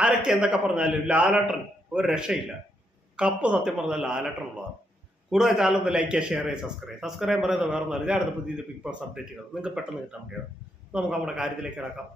ആരൊക്കെ എന്തൊക്കെ പറഞ്ഞാലും ലാലട്ടൻ ഒരു രക്ഷയില്ല. കപ്പ് സത്യം പറഞ്ഞാൽ ലാലട്ടൻ ഉള്ളതാണ് കൂടുതൽ ചാനൽ ഒന്ന് ലൈക്ക് ചെയ്യുക ഷെയർ ചെയ്യുക സബ്സ്ക്രൈബ് സബ്സ്ക്രൈബ് പറയുന്നത് വേറെ ഒന്നും ഞാൻ അടുത്ത പുതിയ ബിഗ് ബോസ് അപ്ഡേറ്റുകൾ നിങ്ങൾക്ക് പെട്ടെന്ന് കിട്ടാൻ കഴിയും നമുക്ക് നമ്മുടെ കാര്യത്തിലേക്ക് കിടക്കാം.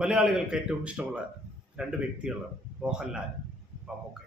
മലയാളികൾക്ക് ഏറ്റവും ഇഷ്ടമുള്ള രണ്ട് വ്യക്തികളാണ് Mohanlal Mammukka.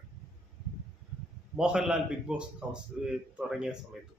Mohanlal Bigg Boss house തുടങ്ങിയ സമയത്ത്.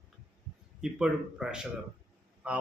ഇപ്പോഴും പ്രേക്ഷകർ ആ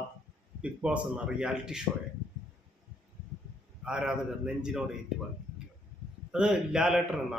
ബിഗ് ബോസ് എന്ന റിയാലിറ്റി ഷോയെ ആരാധകർ നെഞ്ചിനോട് ഏറ്റുവാങ്ങിയിരിക്കുക. അത് ലാലേട്ടൻ എന്ന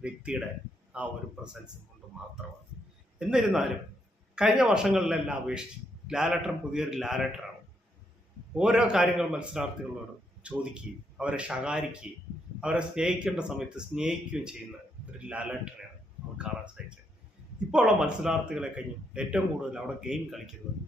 വ്യക്തിയുടെ ആ ഒരു പ്രസൻസ് കൊണ്ട് മാത്രമാണ്. എന്നിരുന്നാലും കഴിഞ്ഞ വർഷങ്ങളിലെല്ലാം അപേക്ഷിച്ച് ലാലേട്ടൻ പുതിയൊരു ലാലേട്ടനാണ് ഓരോ കാര്യങ്ങൾ മത്സരാർത്ഥികളോട് ചോദിക്കുകയും അവരെ ശകാരിക്കുകയും അവരെ സ്നേഹിക്കേണ്ട സമയത്ത് സ്നേഹിക്കുകയും ചെയ്യുന്ന ഒരു ലാലേട്ടനെയാണ് നമുക്ക് കാണാൻ സാധിച്ചത്. ഇപ്പോൾ ഉള്ള മത്സരാർത്ഥികളെ കഴിഞ്ഞ് ഏറ്റവും കൂടുതൽ അവിടെ ഗെയിം കളിക്കുന്നത്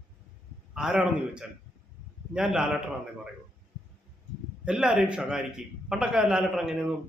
ആരാണെന്ന് ചോദിച്ചാൽ ഞാൻ ലാലേട്ടനാണെന്നേ പറയുള്ളൂ. എല്ലാവരെയും ശകാരിക്കും. പണ്ടൊക്കെ ലാലേട്ടൻ അങ്ങനെയൊന്നും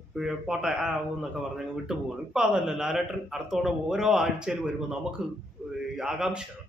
പോട്ടെ ആ എന്നൊക്കെ പറഞ്ഞ് അങ്ങ് വിട്ടുപോകുന്നു ഇപ്പം അതല്ല ലാലേട്ടൻ അടുത്തോടെ ഓരോ ആഴ്ചയിൽ വരുമ്പോൾ നമുക്ക് ആകാംക്ഷയാണ്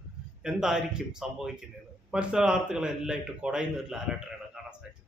എന്തായിരിക്കും സംഭവിക്കുന്നത് മത്സരാർത്ഥികളെ എല്ലാം ഇട്ട് കുടയുന്ന ഒരു ലാലേട്ടനാണ് കാണാൻ സാധിച്ചത്.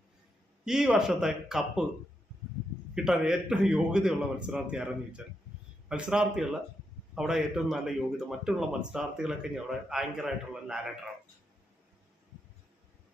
ഈ വർഷത്തെ കപ്പ് കിട്ടാൻ ഏറ്റവും യോഗ്യതയുള്ള മത്സരാർത്ഥി ആരെന്ന് ചോദിച്ചാൽ മത്സരാർത്ഥികൾ അവിടെ ഏറ്റവും നല്ല യോഗ്യത മറ്റുള്ള മത്സരാർത്ഥികളൊക്കെ അവിടെ ആങ്കറായിട്ടുള്ള ലാലേട്ടനാണ്.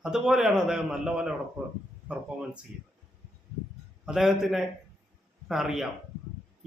അതുപോലെയാണ് അദ്ദേഹം നല്ല പോലെ അവിടെ പെർഫോമൻസ് ചെയ്യുന്നത്. അദ്ദേഹത്തിനെ അറിയാം.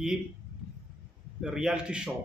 ഈ റിയാലിറ്റി ഷോ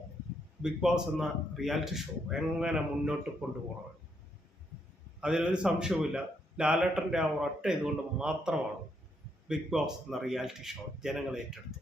ബിഗ് ബോസ് എന്ന റിയാലിറ്റി ഷോ എങ്ങനെ മുന്നോട്ട് കൊണ്ടുപോകണം? അതിലൊരു സംശയവുമില്ല. ലാലേട്ടന്റെ ആ ഒരൊറ്റ ഇതുകൊണ്ട് മാത്രമാണ് ബിഗ് ബോസ് എന്ന റിയാലിറ്റി ഷോ ജനങ്ങൾ ഏറ്റെടുത്തത്.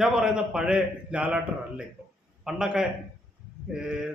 ഞാൻ പറയുന്ന പഴയ ലാലേട്ടൻ അല്ല ഇപ്പോൾ പണ്ടൊക്കെ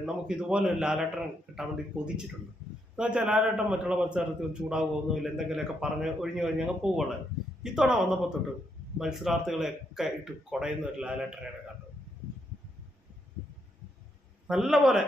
നമുക്ക് ഇതുപോലെ ഒരു ലാലാട്ടൻ കിട്ടാൻ വേണ്ടി കൊതിച്ചിട്ടുണ്ട്. എന്ന് വെച്ചാൽ ലാലേട്ടൻ മറ്റുള്ള മത്സരാർത്ഥികൾ ചൂടാകുമൊന്നുമില്ല എന്തെങ്കിലുമൊക്കെ പറഞ്ഞ് ഒഴിഞ്ഞു കഴിഞ്ഞ് അങ്ങ് പോവുകയാണ്. ഇത്തവണ വന്നപ്പോൾ തൊട്ട് മത്സരാർത്ഥികളെയൊക്കെ ഇട്ട് കുടയുന്ന ഒരു ലാലേട്ടനെയാണ് കണ്ടത്. നല്ലപോലെ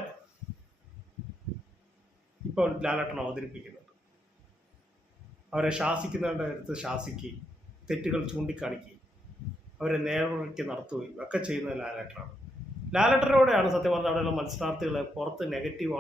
ഇപ്പോൾ ലാലേട്ടൻ അവതരിപ്പിക്കുന്നുണ്ട്. അവരെ ശാസിക്കുന്നവരുടെ അടുത്ത് ശാസിക്കുകയും തെറ്റുകൾ ചൂണ്ടിക്കാണിക്കുകയും അവരെ നേർവഴിക്ക് നടത്തുകയും ഒക്കെ ചെയ്യുന്ന ലാലേട്ടനാണ്. ലാലേട്ടനോടെയാണ് സത്യം പറഞ്ഞാൽ അവിടെയുള്ള മത്സരാർത്ഥികളെ പുറത്ത് നെഗറ്റീവ്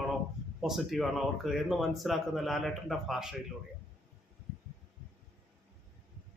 ആണോ പോസിറ്റീവ് ആണ് അവർക്ക് എന്ന് മനസ്സിലാക്കുന്ന ലാലേട്ടന്റെ ഭാഷയിലൂടെയാണ്.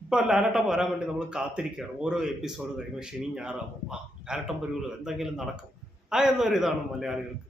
ഇപ്പൊ ലാലേട്ടൻ വരാൻ വേണ്ടി നമ്മൾ കാത്തിരിക്കുകയാണ്. ഓരോ എപ്പിസോഡ് കഴിയുമ്പോൾ ശനി ഞായറാകും ആ ലാലേട്ടൻ വരുമല്ലോ എന്തെങ്കിലും നടക്കും. ആ എന്നൊരു ഇതാണ് മലയാളികൾക്ക്.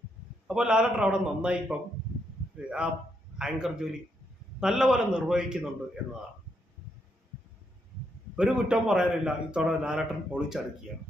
അപ്പോൾ ലാലേട്ടൻ അവിടെ നന്നായി ഇപ്പം ആ ആങ്കർ ജോലി നല്ലപോലെ നിർവഹിക്കുന്നുണ്ട് എന്നതാണ്. ഒരു കുറ്റം പറയാനില്ല ഇത്തവണ ലാലേട്ടൻ പൊളിച്ചടുക്കുകയാണ്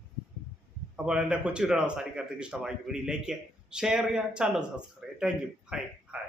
അപ്പോൾ എന്റെ കൊച്ചു വീഡിയോ അവസാനിക്കാത്തതിന് ഇഷ്ടമായി. വീഡിയോ ഷെയർ ചെയ്യുക channel subscribe thank you hi hi